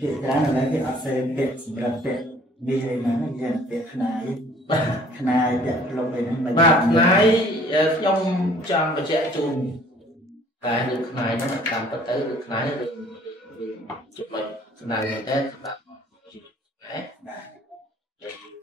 ពាក្យច្រើនឥឡូវគេអត់សេពាក្យសម្រាប់ពាក្យវាអីណាយើងពាក្យខ្នាយខ្នាយពាក្យផ្លុកអីហ្នឹងមិនបាទខ្នាយខ្ញុំចង់បញ្ជាក់ជូនតែរឿងខ្នាយហ្នឹងតាមពិតទៅរឿងខ្នាយរឿងរឿងចំណុចខ្នាយមែនតើសម្រាប់ជីវិតណាបាទ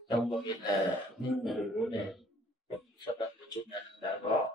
ខ្ញុំក៏មាននេះមានរឿងដែរខ្ញុំបានជួបអ្នកដែលរក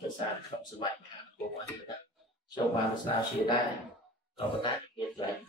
ភាសាក្នុងសម័យមហានគរមកនេះដែរខ្ញុំបានស្ដាប់ជាដែរក៏ប៉ុន្តែ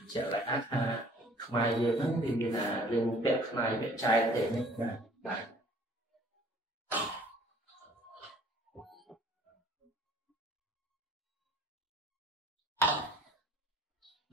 មានកន្លែងបញ្ជាក់ឡើងថាខ្មែរយើងហ្នឹងវាមានរឿងពាក់ខ្នាយពាក់ចែកទេនេះបាទបាទ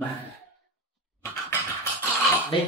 បាទនេះ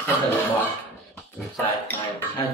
ខ្ញុំទៅរបស់ចាយផ្នែកហើយ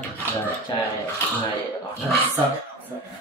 ចាយផ្នែករបស់សត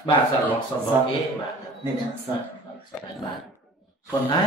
បាទសតរបស់សតរបស់គេបាទនេះសតបាទប៉ុន្តែ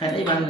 ខេត្តនេះបាន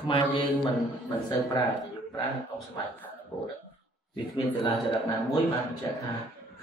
ខ្មែរយើងមិនមិនសូវប្រើយើងប្រើក្នុងសម័យខាងពូនវាគ្មានតឡាចរិតណាមួយបានបញ្ជាក់ថា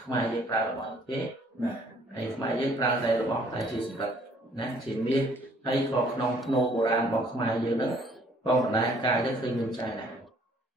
ខ្មែរយើងប្រើរបស់គេបាទហើយខ្មែរយើងប្រើតែរបស់តែជាសម្រាប់ណាជាមាសហើយក៏ក្នុងភ្នោបុរាណរបស់ខ្មែរយើងហ្នឹងក៏បណ្ដាកាយទៅឃើញមានចែកដែរ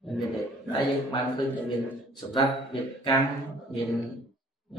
មានទេតែយើងបានឃើញតែមានសម្រាប់មានកម្មមាន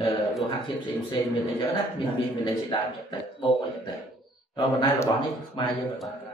អឺលោហៈធាតុផ្សេងផ្សេងមានអីចឹងណាមានមានមានអីជាដើមចឹងតែបោកអីចឹងតែក៏បណ្ដារបស់នេះខ្មែរយើងមិនបានប្រើទេ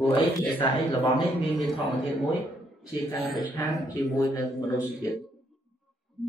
ព្រោះអីដោយសារអីរបស់នេះមានមានធម្មជាតិមួយជាការប្រឆាំងជាមួយនឹងមនុស្សជាតិ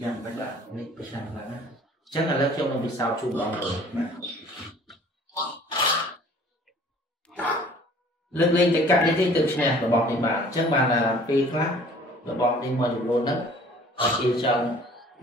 យ៉ាងបែបបាទនេះប្រឆាំងឡើងណាអញ្ចឹងឥឡូវខ្ញុំនឹងពិសោធន៍ជូនបងប្អូនលើកលែងតែកាក់នេះទេទៅឈ្នះរបស់នេះបានអញ្ចឹងបានថាពេលខ្លះរបស់នេះមួយចំនួនហ្នឹងគេចង់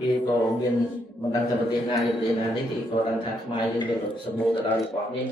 គេក៏មានមិនដឹងទៅប្រទេសណាឬប្រទេសណានេះគេក៏ដឹងថាខ្មែរយើងយកសម្បូរទៅដោយរបស់នេះ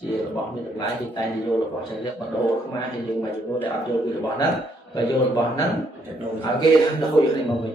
ជារបស់មានតម្លៃគេតែងយករបស់ចឹងទៀតបដូរខ្មែរហើយយើងមួយចំនួនដែលអត់យកពីរបស់ហ្នឹងក៏យករបស់ហ្នឹងឲ្យគេដូរនេះមកវិញ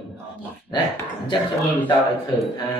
ណាអញ្ចឹងខ្ញុំមានវិចោតឲ្យឃើញថា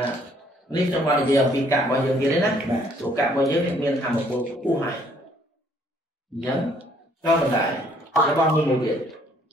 នេះខ្ញុំបាននិយាយអំពីកាក់របស់យើងទៀតទេណាព្រោះកាក់របស់យើងមានធម្មពលខ្ពស់ហើយអញ្ចឹងក៏មិនដែររបស់មួយមួយទៀត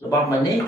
របស់មួយនេះ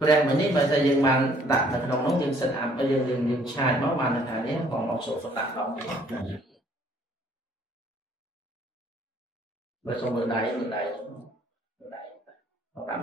ព្រះមួយនេះបើតែយើងបានដាក់នៅក្នុងនោះយើងសិតអាប់យើងយើងយើងឆាយមកបានថានេះបងអត់ចូលសម្ដាក់ដល់ នេះបើសុំមើលដៃមើលដៃមើលដៃអត់តាម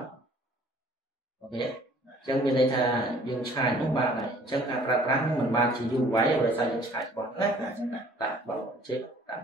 អូខេអញ្ចឹងមានន័យថាយើងឆាយនោះបានហើយអញ្ចឹងការប្រើប្រាស់នោះមិនបានជាយូរវែងដោយសារយើងឆាយរបស់ណាអញ្ចឹងតាបងជិះតា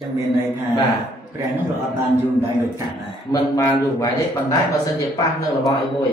ចឹងមានន័យថាបាទព្រះនោះក៏អត់បានយូរដៃដូចតាក់ដែរមិនបានយូរវែងទេប៉ុន្តែបើសិនជាប៉ះនៅរបស់អីមួយ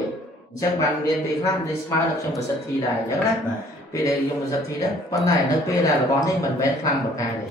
អញ្ចឹងបានមានពេលខ្លះនេះស្មើនឹងខ្ញុំប្រសិទ្ធិដែរអញ្ចឹងណា ពេលដែលខ្ញុំប្រសិទ្ធិដែរប៉ុន្តែនៅពេលដែលរបស់នេះមិនមែនខ្លាំងបកាយទេ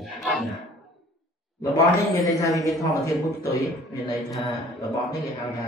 របស់នេះមានន័យថាវាមានធម្មជាតិមួយផ្ទុយមានន័យថារបស់នេះគេហៅថា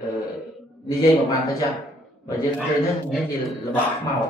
អឺនិយាយមកបានទៅចាស់បើយើងឃើញហ្នឹងនេះជារបស់ខ្មោច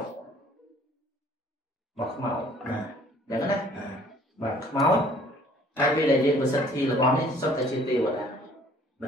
របស់ខ្មោចបាទអញ្ចឹងណាបាទខ្មោចហើយពេលដែលយើងប្រសិទ្ធិរបស់នេះសុទ្ធតែជាទេវតា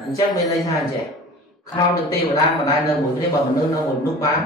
អញ្ចឹងមានន័យថាអញ្ចឹងខ្មោចនិងទេវតាមិនដែលនៅមួយគ្នាបើមនុស្សនៅមួយមនុស្សបាន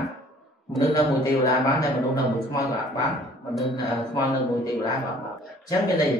មនុស្សនៅមួយទេវតាបានតែមនុស្សនៅមួយខ្មោចក៏អាចបានមនុស្សខ្មោចនៅមួយទេវតាក៏បានអញ្ចឹងមានន័យ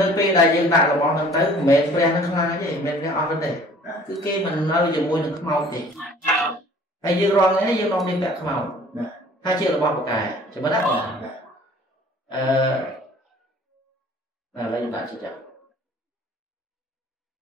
នៅពេលដែលយើងដាក់របស់ហ្នឹងទៅមិនមែនព្រះនឹងខ្លាចទេមិនមែនព្រះអត់ទេគឺគេមិននៅជាមួយនឹងខ្មោចទេហើយយើងរងនេះយើងនាំមានពាក់ខ្មោចថាជារបស់បកែចាំមិនណាអឺឥឡូវដាក់ជាចឹង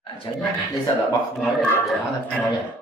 អញ្ចឹងនេះសិតរបស់ខ្មោចដែលគេហៅថាខ្មោចមុនគាត់ទៅដល់ខ្មោចទៅចឹង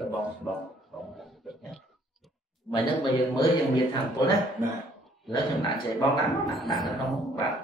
លបងបងបងមិនហ្នឹងបើយើងមើលយើងមានធម្មពលណាបាទឥឡូវខ្ញុំដាក់ចេះបងដាក់ដាក់ដាក់នៅក្នុងបាទ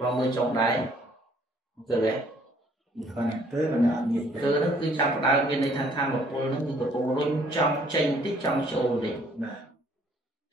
បងមើលចុងដៃគឺទេ គាត់គឺមិនអត់មានគឺហ្នឹងគឺចាប់ផ្ដើមមានន័យថាធម្មពលហ្នឹងគឺកំពុងរុញចង់ចេញតិចចង់ចូលតិចបាទ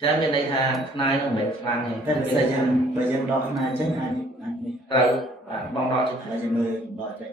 តែមានន័យថាខ្នាយហ្នឹងមិនមែនខ្លាំងទេតែបើយើងបើយើងដកខ្នាយចេញអាចអាចនេះត្រូវបាទបងដកចេញហើយយើងមើលដកចេញ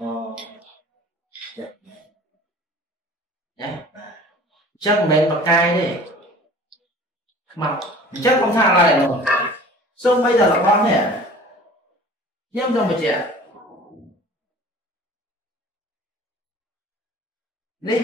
អូចាណាអញ្ចឹងមិនមែនបកាយទេខ្មៅអញ្ចឹងខ្ញុំថាឡើយនោះសូម្បីតែរបស់នេះ ខ្ញុំចង់បញ្ជាក់នេះ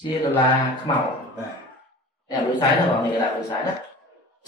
ជាដុល្លារខ្មៅបាទតែលុយសាយណាបងនេះគេដាក់លុយសាយណា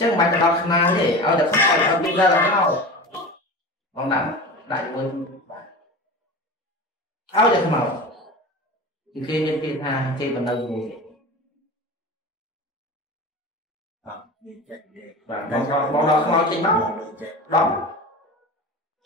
ចឹងមិនបាច់ទៅដល់ខ្នាយទេឲ្យតែខ្មោចឲ្យពីដ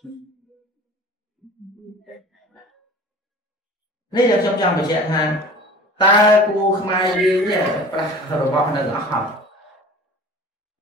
នពាក្យថាគេមិននៅមួយទេអត់មានចិត្តទេបាទបងដល់បងដល់ខ្មោចចេញមកចិត្តដល់នេះដែលខ្ញុំចង់បញ្ជាក់ថាតើគួខ្មែរយើងនេះប្រាស់របស់នៅអស់ហត់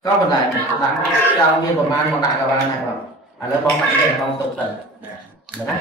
ក៏ប៉ុន្តែដាក់ចង់មានប្រមាណមកដាក់ក៏បានដែរបងឥឡូវបងដាក់នេះបងទុកទៅណា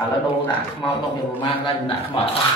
ឥឡូវដូរដាក់ខ្មោចមកមានប្រមាណឡើងដាក់ខ្មោចអស់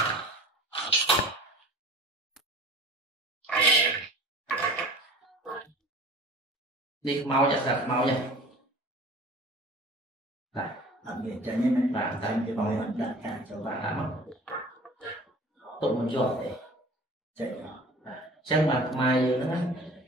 នេះខ្មោចអាសាខ្មោចហ្នឹងអត់មានចិត្តទេណាបាទតែតែគេគេបបងកឲ្យឲ្យដាក់ការចូលបាទបាដាក់មកទុកមិនជាប់ទេចិត្តអត់អញ្ចឹងបាទខ្មែរយើងហ្នឹង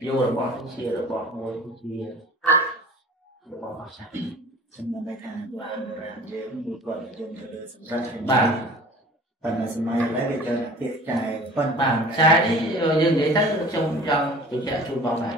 យករបស់នេះជារបស់មួយជារបស់អស្ចារ្យខ្ញុំមិនថាបានរាមយើងមួយគាត់និយមទៅលើសម្រាប់បាទប៉ុន្តែសម័យឥឡូវគេចូលពាក្យចាយប៉ុន្តែបាទចាយនេះយើងនិយា